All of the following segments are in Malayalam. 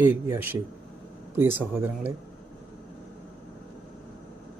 ഏലിയാഷെ പ്രിയ സഹോദരങ്ങളെ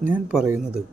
ഞാൻ പറയുന്നത്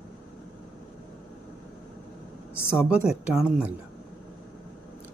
സഭ തെറ്റാണെന്നല്ല.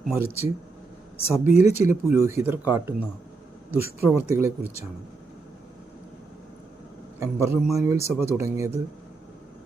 മറിച്ച് സഭയിലെ ചില പുരോഹിതർ കാട്ടുന്ന ദുഷ്പ്രവർത്തികളെക്കുറിച്ചാണ്. എംബർ ഇമ്മാനുവൽ സഭ തുടങ്ങിയത്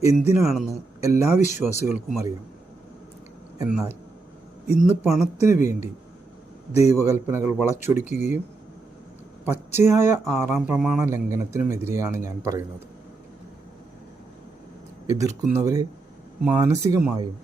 എന്തിനാണെന്ന് എല്ലാ വിശ്വാസികൾക്കും അറിയാം. എന്നാൽ ഇന്ന് പണത്തിന് വേണ്ടി ദൈവകൽപ്പനകൾ വളച്ചൊടിക്കുകയും പച്ചയായ ആറാം പ്രമാണ ലംഘനത്തിനുമെതിരെയാണ് ഞാൻ പറയുന്നത്. എതിർക്കുന്നവരെ മാനസികമായും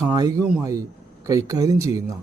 കായികവുമായി കൈകാര്യം ചെയ്യുന്ന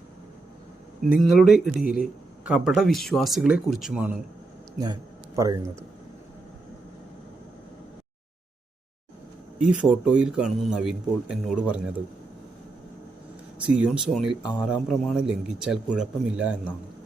നിങ്ങളുടെ ഇടയിലെ കപട വിശ്വാസികളെക്കുറിച്ചുമാണ് ഞാൻ പറയുന്നത്. ഈ ഫോട്ടോയിൽ കാണുന്ന നവീൻ പോൾ എന്നോട് പറഞ്ഞത് സിയോൺ സോണിൽ ആറാം പ്രമാണം ലംഘിച്ചാൽ കുഴപ്പമില്ല എന്നാണ്.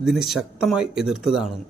ഇതിനെ ശക്തമായി എതിർത്തതാണ്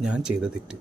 ഞാൻ ചെയ്ത തെറ്റ്.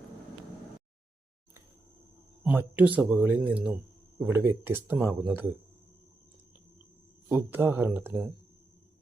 മറ്റു സഭകളിൽ നിന്നും ഇവിടെ വ്യത്യസ്തമാകുന്നത്. ഉദാഹരണത്തിന്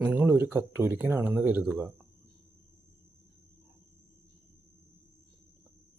നിങ്ങളൊരു കത്തോലിക്കനാണെന്ന് കരുതുക.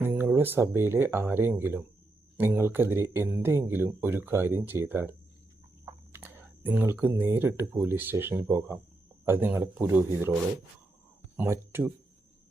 നിങ്ങളുടെ സഭയിലെ ആരെങ്കിലും നിങ്ങൾക്കെതിരെ എന്തെങ്കിലും ഒരു കാര്യം ചെയ്താൽ നിങ്ങൾക്ക് നേരിട്ട് പോലീസ് സ്റ്റേഷനിൽ പോകാം. അത് നിങ്ങളുടെ പുരോഹിതരോടോ മറ്റു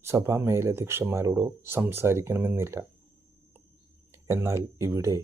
സഭാ മേലധ്യക്ഷന്മാരോടോ സംസാരിക്കണമെന്നില്ല. എന്നാൽ ഇവിടെ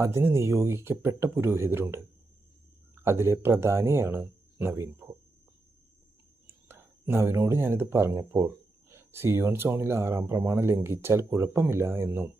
അതിന് നിയോഗിക്കപ്പെട്ട പുരോഹിതരുണ്ട്. അതിലെ പ്രധാനിയാണ് നവീൻ പോൾ. നവീനോട് ഞാനിത് പറഞ്ഞപ്പോൾ സിയോൺ സോണിൽ ആറാം പ്രമാണം ലംഘിച്ചാൽ കുഴപ്പമില്ല എന്നും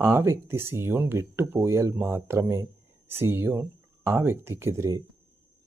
ആ വ്യക്തി സിയോൺ വിട്ടുപോയാൽ മാത്രമേ സിയോൺ ആ വ്യക്തിക്കെതിരെ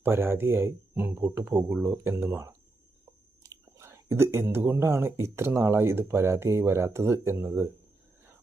പരാതിയായി മുമ്പോട്ട് പോകുള്ളൂ എന്നുമാണ്. ഇത് എന്തുകൊണ്ടാണ് ഇത്ര നാളായി ഇത് പരാതിയായി വരാത്തത് എന്നത്?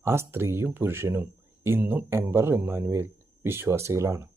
ആ സ്ത്രീയും പുരുഷനും ഇന്നും എംബർ ഇമ്മാനുവേൽ വിശ്വാസികളാണ്.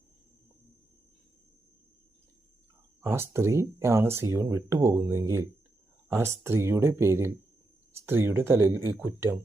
ആ സ്ത്രീ ആണ് സിയോൺ വിട്ടുപോകുന്നതെങ്കിൽ ആ സ്ത്രീയുടെ പേരിൽ സ്ത്രീയുടെ തലയിൽ ഈ കുറ്റം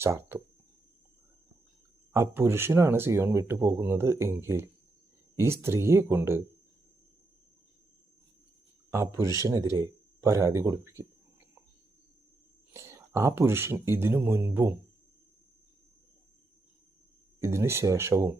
ചാർത്തും. ആ പുരുഷനാണ് സിയോൺ വിട്ടുപോകുന്നത് എങ്കിൽ ഈ സ്ത്രീയെ കൊണ്ട് ആ പുരുഷനെതിരെ പരാതി കൊടുപ്പിക്കും. ആ പുരുഷൻ ഇതിനു മുൻപും ഇതിനു ശേഷവും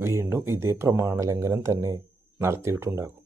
വീണ്ടും ഇതേ പ്രമാണലംഘനം തന്നെ നടത്തിയിട്ടുണ്ടാകും.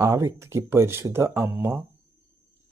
ആ വ്യക്തിക്ക് പരിശുദ്ധ അമ്മ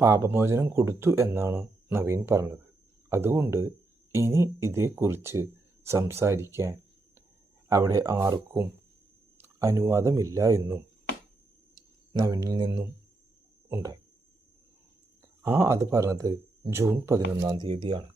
പാപമോചനം കൊടുത്തു എന്നാണ് നവീൻ പറഞ്ഞത്. അതുകൊണ്ട് ഇനി ഇതേക്കുറിച്ച് സംസാരിക്കാൻ അവിടെ ആർക്കും അനുവാദമില്ല എന്നും നവീനിൽ നിന്നും ഉണ്ടായി. ആ അത് പറഞ്ഞത് ജൂൺ പതിനൊന്നാം തീയതിയാണ്.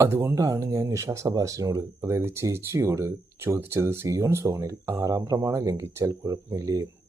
അതുകൊണ്ടാണ് ഞാൻ നിഷ സബാസിനോട് അതായത് ചേച്ചിയോട് ചോദിച്ചത് സിയോൺ സോണിൽ ആറാം പ്രമാണം ലംഘിച്ചാൽ കുഴപ്പമില്ലേ എന്ന്.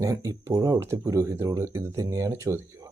ഞാൻ ഇപ്പോഴും അവിടുത്തെ പുരോഹിതരോട് ഇത് തന്നെയാണ് ചോദിക്കുക.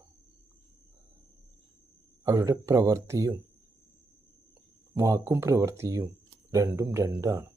അവരുടെ പ്രവൃത്തിയും വാക്കും പ്രവൃത്തിയും രണ്ടും രണ്ടാണ്.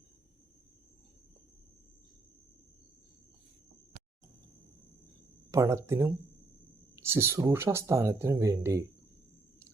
പണത്തിനും ശുശ്രൂഷ സ്ഥാനത്തിനും വേണ്ടി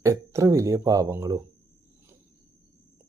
എത്ര വലിയ പാപങ്ങളും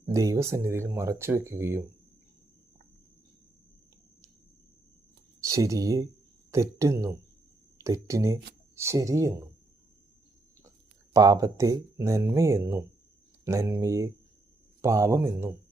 ദൈവസന്നിധിയിൽ മറച്ചു വയ്ക്കുകയും ശരിയെ തെറ്റെന്നും തെറ്റിനെ ശരിയെന്നും പാപത്തെ നന്മയെന്നും നന്മയെ പാപമെന്നും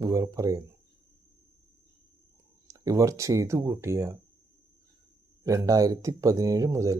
ഇവർ പറയുന്നു. ഇവർ ചെയ്തു കൂട്ടിയ രണ്ടായിരത്തി പതിനേഴ് മുതൽ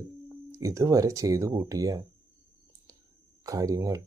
ഇതുവരെ ചെയ്തു കൂട്ടിയ കാര്യങ്ങൾ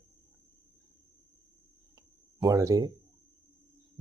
വളരെ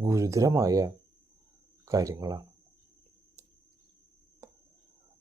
ഗുരുതരമായ കാര്യങ്ങളാണ്.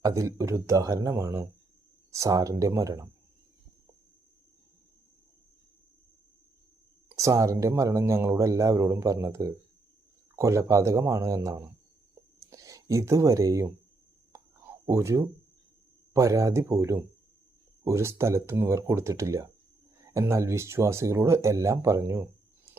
അതിൽ ഒരു ഉദാഹരണമാണ് സാറിന്റെ മരണം. സാറിന്റെ മരണം ഞങ്ങളോട് എല്ലാവരോടും പറഞ്ഞത് കൊലപാതകമാണ് എന്നാണ്. ഇതുവരെയും ഒരു പരാതി പോലും ഒരു സ്ഥലത്തും ഇവർ കൊടുത്തിട്ടില്ല. എന്നാൽ വിശ്വാസികളോട് എല്ലാം പറഞ്ഞു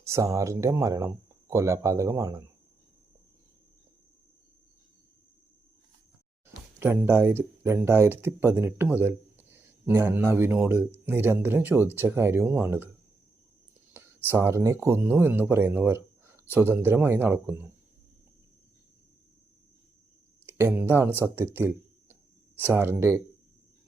സാറിന്റെ മരണം കൊലപാതകമാണെന്ന് രണ്ടായിര രണ്ടായിരത്തി പതിനെട്ട് മുതൽ ഞാൻ നവിനോട് നിരന്തരം ചോദിച്ച കാര്യവുമാണിത്. സാറിനെ കൊന്നു എന്ന് പറയുന്നവർ സ്വതന്ത്രമായി നടക്കുന്നു. എന്താണ് സത്യത്തിൽ സാറിന്റെ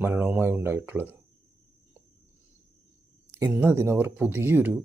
മരണവുമായി ഉണ്ടായിട്ടുള്ളത്? ഇന്നതിനവർ പുതിയൊരു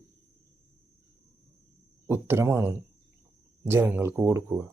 ഉത്തരമാണ് ജനങ്ങൾക്ക് കൊടുക്കുക.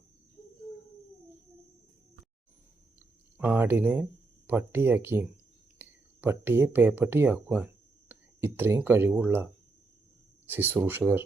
ആടിനെ പട്ടിയാക്കിയും പട്ടിയെ പേപ്പട്ടിയാക്കുവാൻ ഇത്രയും കഴിവുള്ള ശുശ്രൂഷകർ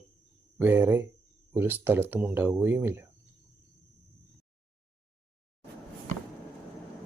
വേറെ ഒരു സ്ഥലത്തും ഉണ്ടാവുകയുമില്ല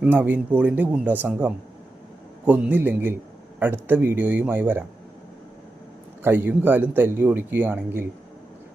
നവീൻ പോളിന്റെ ഗുണ്ടാസംഘം കൊന്നില്ലെങ്കിൽ അടുത്ത വീഡിയോയുമായി വരാം. കയ്യും കാലും തല്ലി ഓടിക്കുകയാണെങ്കിൽ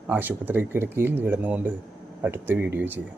ആശുപത്രി കിടക്കയിൽ കിടന്നുകൊണ്ട് അടുത്ത വീഡിയോ ചെയ്യാം.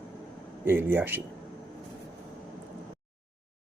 ഏലിയാഷി.